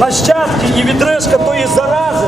нащадки і відрижка тої зарази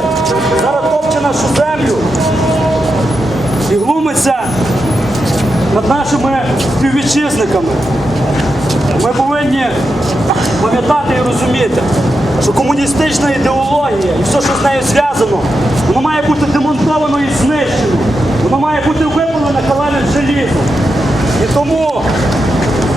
зараз топче нашу землю і глумиться над нашими співвітчизниками. Ми повинні пам'ятати і розуміти, що комуністична ідеологія і все, що з нею зв'язано, воно має бути демонтовано і знищено, воно має бути випалено каленим желізом. І тому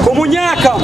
комунякам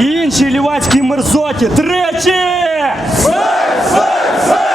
і інші лівацькі мерзоті тричі! Смерть! Смерть! Смерть!